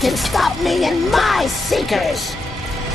can stop me and my seekers!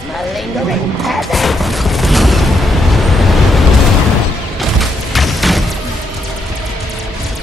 Malingering peasants!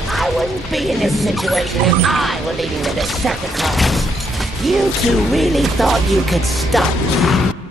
I wouldn't be in this situation if I were leading the Decepticons. You two really thought you could stop me.